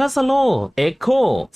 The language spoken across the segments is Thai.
คาสโล เอ็กโค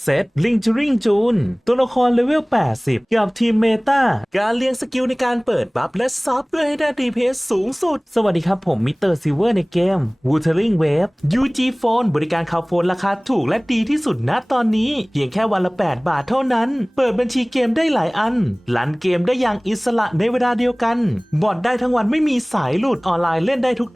เซตลิงจูริงจูน ตัวละครเลเวล 80 กับทีมเมตาการเรียงสกิลในการเปิดบัฟและซับเพื่อให้ได้ DPS สูงสุด สวัสดีครับผมมิสเตอร์ซิเวอร์ในเกม Wuthering Wave UG Phone บริการข่าวโฟนราคาถูกและดีที่สุดณตอนนี้ เพียงแค่วันละ 8 บาทเท่านั้น เปิดบัญชีเกมได้หลายอันลันเกมได้อย่างอิสระในเวลาเดียวกัน บอดได้ทั้งวันไม่มีสายหลุดออนไลน์เล่นได้ทุก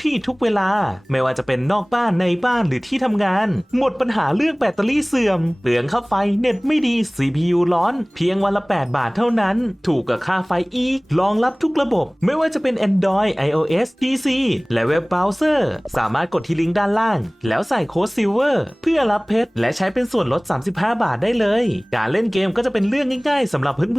ที่ทุกเวลา ไม่ว่าจะเป็นนอกบ้านในบ้านหรือที่ทำงาน หมดปัญหาเรื่องแบตเตอรี่เสื่อม เปลืองค่าไฟเน็ตไม่ดี CPU ร้อน เพียงวันละ 8 บาทเท่านั้น ถูกกับค่าไฟอีก รองรับทุกระบบ ไม่ว่าจะเป็น Android iOS PC และเว็บเบราว์เซอร์ สามารถกดที่ลิงก์ด้านล่าง แล้วใส่โค้ด Silver เพื่อรับเพชรและใช้เป็นส่วนลด 35 บาทได้เลย การเล่นเกมก็จะเป็นเรื่องง่ายๆสำหรับเ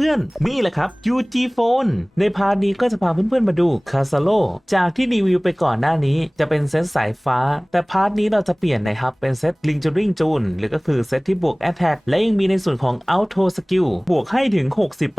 พื่อนๆ นี่แหละครับ UG Phone ในพาร์ทนี้ก็จะพาเพื่อนๆมาดูคาซาโลจากที่รีวิวไปก่อนหน้านี้จะเป็นเซตสายฟ้า แต่พาร์ทนี้เราจะเปลี่ยนนะครับเป็นเซตลิงจูริงจูน หรือก็คือเซตที่บวก Attack และยังมีในส่วนของ Auto Skill บวกให้ถึง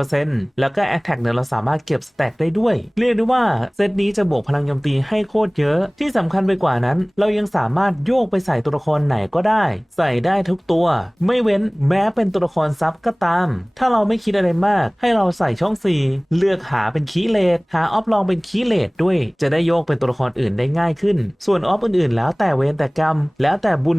60%แล้วก็ Attack เนี่ยเราสามารถเก็บสแต็กได้ด้วย เรียกได้ว่าเซตนี้จะบวกพลังโจมตีให้โคตรเยอะ ที่สำคัญไปกว่านั้น เรายังสามารถโยกไปใส่ตัวละครไหนก็ได้ ใส่ได้ทุกตัว ไม่เว้นแม้เป็นตัวละครซับก็ตาม ถ้าเราไม่คิดอะไรมาก ให้เราใส่ช่อง 4 เลือกหาเป็นคีเลดหาออฟลองเป็นคีเลดด้วย จะได้โยกเป็นตัวละครอื่นได้ง่ายขึ้น ส่วนออฟอื่นๆ แล้วแต่เวรแต่กรรม แล้วแต่บุญ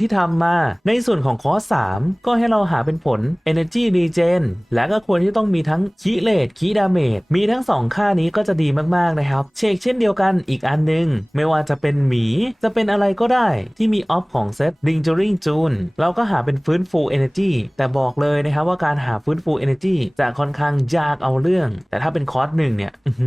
ที่ทำมาในส่วนของคอร์ส3ก็ให้เราหาเป็นผล Energy Regen และก็ควรที่ต้องมีทั้งคีเลดคีดาเมจมีทั้ง 2 ค่านี้ก็จะดีมากๆนะครับ เชกเช่นเดียวกันอีกอันหนึง ไม่ว่าจะเป็นหมีจะเป็นอะไรก็ได้ที่มีออฟของเซต Ring j u r i n g June เราก็หาเป็นฟื้นฟู Energy แต่บอกเลยนะครับว่าการหาฟื้นฟู Energy จะค่อนข้างยากเอาเรื่อง แต่ถ้าเป็นคอร์สหนึ่งเนี่ยอ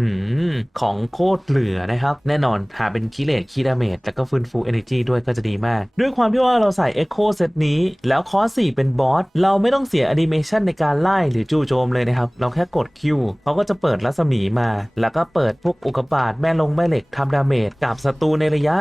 ของโคตรเหลือนะครับ แน่นอนหาเป็นคีเลตคีดาเมจแล้วก็ฟื้นฟู Energy ด้วยก็จะดีมาก ด้วยความที่ว่าเราใส่ Echo เซตนี้ แล้วคอส4เป็นบอสเราไม่ต้องเสียแอนิเมชันในการไล่หรือจู่โจมเลยนะครับ เราแค่กด Q เขาก็จะเปิดรัศมีมา แล้วก็เปิดพวกอุกกาบาตแม่ลงแม่เหล็กทำดาเมจกับศัตรูในระยะ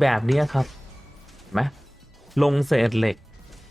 แบบนี้ครับเห็นไหมลงเศษเหล็ก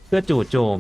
เพื่อจู่โจม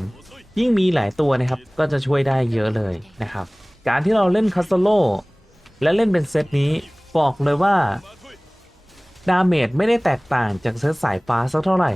ยิ่งมีหลายตัวนะครับ ก็จะช่วยได้เยอะเลยนะครับ การที่เราเล่นคาสโลและเล่นเป็นเซตนี้บอกเลยว่าดาเมจไม่ได้แตกต่างจากเซตสายฟ้าสักเท่าไหร่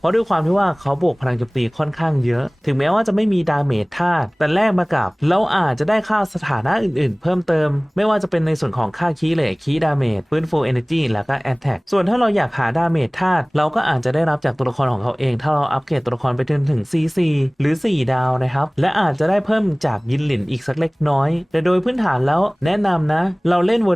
เพราะด้วยความที่ว่าเขาบวกพลังโจมตีค่อนข้างเยอะ ถึงแม้ว่าจะไม่มีดาเมจธาตุแต่แลกมากับเราอาจจะได้ค่าสถานะอื่นๆ เพิ่มเติม ไม่ว่าจะเป็นในส่วนของค่าคีย์เลทคีย์ดาเมจฟื้นฟูเอเนจีแล้วก็แอตแทกส่วนถ้าเราอยากหาดาเมจธาตุเราก็อาจจะได้รับจากตัวละครของเขาเอง ถ้าเราอัปเกรดตัวละครไปจนถึง CC หรือ 4 ดาวนะครับ และอาจจะได้เพิ่มจากยินหลินอีกสักเล็กน้อย แต่โดยพื้นฐานแล้วแนะนำนะ เราเล่นวอ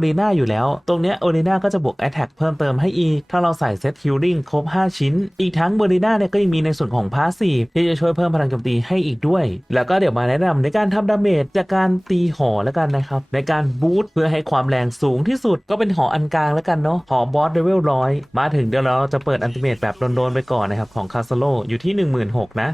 รีนาอยู่แล้ว ตรงเนี้ยโอรีนาก็จะบวกแอตแทกเพิ่มเติมให้อีกถ้าเราใส่เซตฮิลลิ่งครบ 5 ชิ้น อีกทั้งวอรีนาเนี่ยก็ยังมีในส่วนของพาสซีฟที่จะช่วยเพิ่มพลังโจมตีให้อีกด้วย แล้วก็เดี๋ยวมาแนะนำในการทำดาเมจจากการตีหอแล้วกันนะครับ ในการบูตเพื่อให้ความแรงสูงที่สุดก็เป็นหออันกลางแล้วกันเนาะหอบอสเลเวลร้อยมาถึงเดี๋ยวเราจะเปิดอันติเมตแบบโดนๆไปก่อนนะครับของคาสโลอยู่ที่ 16,000นะ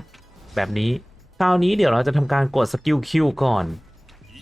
แบบนี้คราวนี้เดี๋ยวเราจะทำการกดสกิลคิวก่อน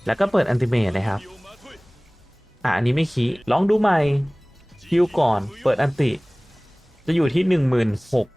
แล้วก็เปิดอันติเมตนะครับอะอันนี้ไม่ขี้ลองดูใหม่คิวก่อน เปิดอันติ จะอยู่ที่ 16,000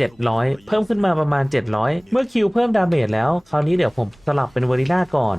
700 เพิ่มขึ้นมาประมาณ 700 เมื่อคิวเพิ่มดาเมจแล้ว คราวนี้เดี๋ยวผมสลับเป็นวอริล่าก่อน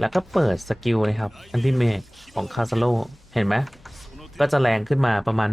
แล้วก็เปิดสกิลนะครับ อันติเมตของคาซาโลเห็นไหมก็จะแรงขึ้นมาประมาณ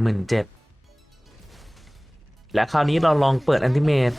17,000 และคราวนี้เราลองเปิดอันติเมต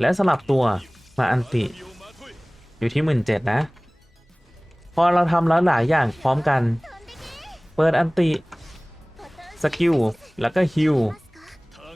และสลับตัวมาอันติ อยู่ที่ 17,000 นะ พอเราทำแล้วหลายอย่างพร้อมกัน เปิดอันติ สกิล แล้วก็ฮิล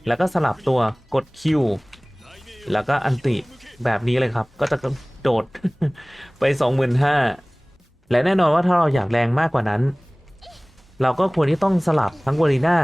แล้วก็สลับตัวกดคิวแล้วก็อันติแบบนี้เลยครับ ก็จะโดดไป 25,000 และแน่นอนว่าถ้าเราอยากแรงมากกว่านั้น เราก็ควรที่ต้องสลับทั้งวอรีน่า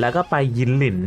แล้วก็ไปยินหลิน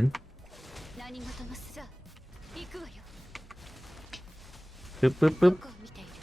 ปึ๊บปึ๊บปึ๊บ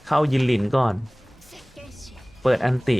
เข้ายินหลินก่อน เปิดอันติ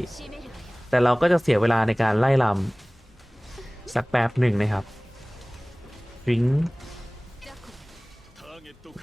แต่เราก็จะเสียเวลาในการไล่ลำสักแป๊บหนึ่งนะครับ วิง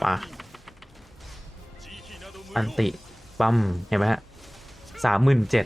ป่ะอันติปั๊มเห็นไหมฮะสามหมื่นเจ็ด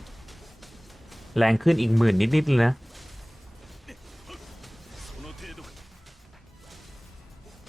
แรงขึ้นอีกหมื่นนิด ๆ เลยนะ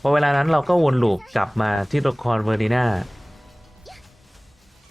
พอเวลานั้นเราก็วนลูปกลับมาที่ตัวละครเวอร์ดิน่า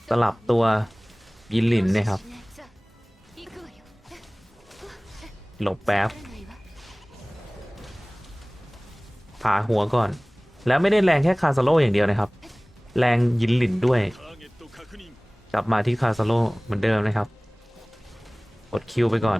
สลับตัวยินหลินนะครับ หลบแป๊บ ผาหัวก่อน แล้วไม่ได้แรงแค่คาซาโลอย่างเดียวนะครับ แรงยินหลินด้วย กลับมาที่คาซาโลเหมือนเดิมนะครับอดคิวไปก่อน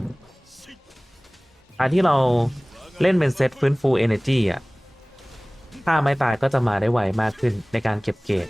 อันที่เราเล่นเป็นเซตฟื้นฟูเอเนจีอะถ้าไม่ตายก็จะมาได้ไวมากขึ้นในการเก็บเกรด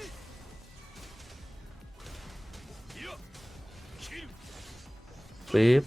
ปึ๊บ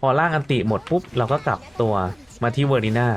พอล่างอันติหมดปุ๊บ เราก็กลับตัวมาที่เวอร์ดิน่า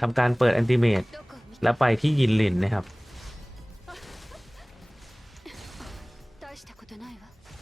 ทำการเปิดแอนติเมตแล้วไปที่ยินหลินนะครับ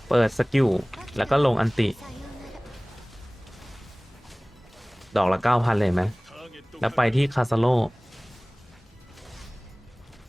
เปิดสกิลแล้วก็ลงอันติ ดอกละเก้าพันเลยไหมแล้วไปที่คาซาโล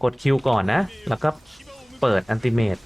กดคิวก่อนนะ แล้วก็เปิดแอนติเมต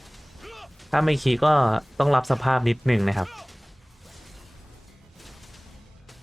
ถ้าไม่คีก็ต้องรับสภาพนิดหนึ่งนะครับ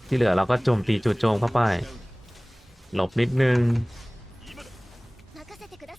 ที่เหลือเราก็โจมตีจุดโจมเข้าไป หลบนิดนึง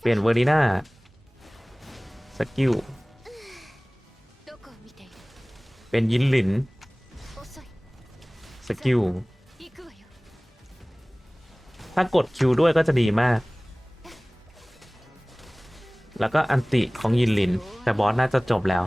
เปลี่ยนเวอร์ดีน่าสกิลเป็นยินหลินสกิลถ้ากดคิวด้วยก็จะดีมาก แล้วก็อันติของยินหลิน แต่บอสน่าจะจบแล้ว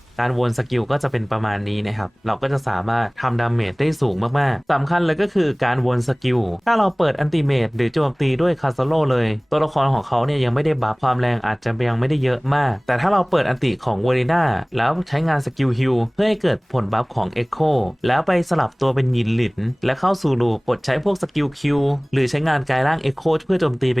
การวนสกิลก็จะเป็นประมาณนี้นะครับ เราก็จะสามารถทำดาเมจได้สูงมากๆสำคัญเลยก็คือการวนสกิล ถ้าเราเปิดอันติเมจหรือโจมตีด้วยคาสโลเลย ตัวละครของเขาเนี่ยยังไม่ได้บัฟความแรงอาจจะยังไม่ได้เยอะมาก แต่ถ้าเราเปิดอันติของเวอริน่าแล้วใช้งานสกิลฮิลเพื่อให้เกิดผลบัฟของ Echo แล้วไปสลับตัวเป็นยินหลิน และเข้าสู่ลูปกดใช้พวกสกิลคิวหรือใช้งานกายร่าง Echo เพื่อโจมตีไป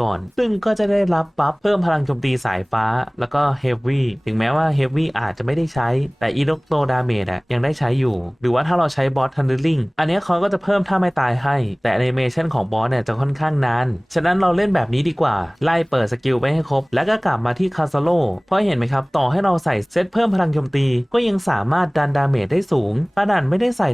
ก่อน ซึ่งก็จะได้รับบัฟเพิ่มพลังโจมตีสายฟ้า แล้วก็เฮฟวี่ถึงแม้ว่าเฮฟวี่อาจจะไม่ได้ใช้แต่อีโลโตดาเมจอะยังได้ใช้อยู่ หรือว่าถ้าเราใช้บอสทันเดอร์ลิงอันนี้เขาก็จะเพิ่มท่าไม่ตายให้ แต่แอนิเมชันของบอสเนี่ยจะค่อนข้างนาน ฉะนั้นเราเล่นแบบนี้ดีกว่า ไล่เปิดสกิลไปให้ครบ แล้วก็กลับมาที่คาซาโลเพราะเห็นไหมครับ ต่อให้เราใส่เซตเพิ่มพลังโจมตี ก็ยังสามารถดันดาเมจได้สูงขนาดไม่ได้ใส่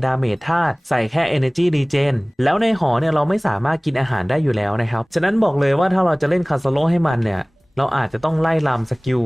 ดาเมจธาตุใส่แค่ Energy Regen แล้วในหอเนี่ยเราไม่สามารถกินอาหารได้อยู่แล้วนะครับ ฉะนั้นบอกเลยว่าถ้าเราจะเล่นคาซาโลให้มันเนี่ย เราอาจจะต้องไล่ลำสกิล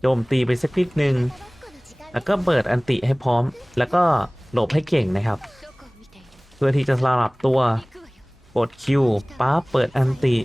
โจมตีไปสักนิดนึง แล้วก็เปิดอันติให้พร้อม แล้วก็หลบให้เก่งนะครับ เพื่อที่จะสลับตัวกดคิวป้าเปิดอันติ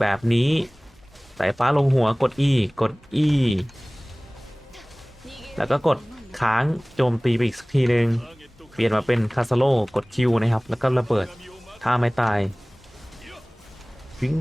แบบนี้สายฟ้าลงหัวกด E กด E แล้วก็กดค้างโจมตีไปอีกสักทีหนึ่งเปลี่ยนมาเป็นคาสโลกดคิวนะครับ แล้วก็ระเบิดถ้าไม่ตายวิ่ง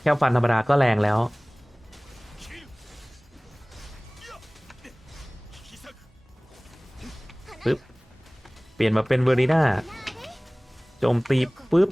แค่ฟันธรรมดาก็แรงแล้ว ปึ๊บ เปลี่ยนมาเป็นเวอร์นาโจมตีปึ๊บ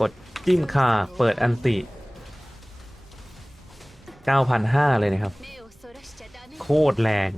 กดจิ้มคาเปิดอันติ 9,500 เลยนะครับ โคตรแรง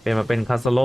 เปลี่ยนมาเป็นคาสโล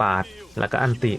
ปาด แล้วก็อันติ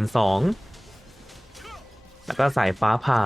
42,000 แล้วก็สายฟ้าผ่า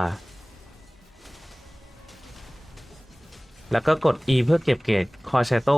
แล้วก็กด E เพื่อเก็บเกรดคอนแชโต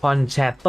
คอนแชโต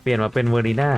เปลี่ยนมาเป็นเวอร์ดีน่า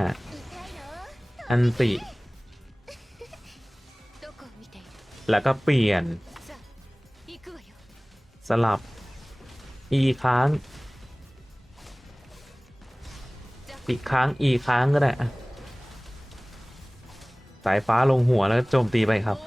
อันติ แล้วก็เปลี่ยน สลับ E ค้าง อีกค้าง E ค้างก็ได้สายฟ้าลงหัวแล้วโจมตีไปครับ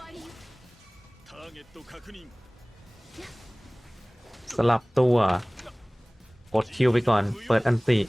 สลับตัวกดคิวไปก่อน เปิดอันติ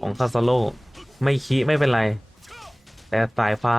ของคาซาโลไม่คีไม่เป็นไร แต่สายฟ้า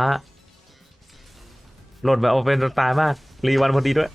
หล่นแบบเอาเป็นตายมาก รีวันพอดีด้วย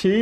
ชี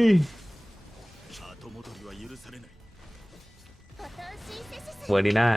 เวอร์ดีน่า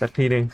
สักทีหนึ่ง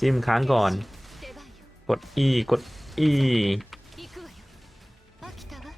จิ้มค้างก่อน กด E กด E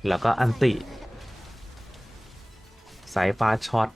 แล้วก็อันติ สายฟ้าช็อต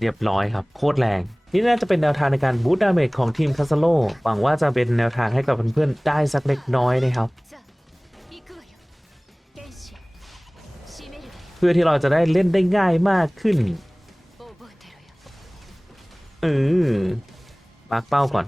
เรียบร้อยครับ โคตรแรง นี่น่าจะเป็นแนวทางในการบูตดาเมจของทีมคาสโลหวังว่าจะเป็นแนวทางให้กับเพื่อนๆ ได้สักเล็กน้อยนะครับ เพื่อที่เราจะได้เล่นได้ง่ายมากขึ้นเออปักเป้าก่อน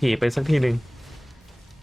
ขี่ไปสักทีหนึ่ง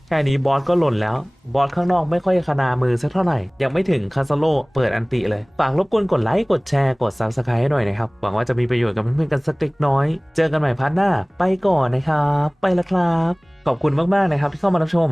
แค่นี้บอสก็หล่นแล้ว บอสข้างนอกไม่ค่อยขนามือสักเท่าไหร่ ยังไม่ถึงคาซโลเปิดอันติเลย ฝากรบกวนกดไลค์ กดแชร์ กดซับสไครต์ให้หน่อยนะครับ หวังว่าจะมีประโยชน์กับเพื่อนๆกันสักเล็กน้อย เจอกันใหม่พาร์ทหน้า ไปก่อนนะครับ ไปละครับ ขอบคุณมากๆนะครับที่เข้ามารับชม